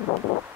You.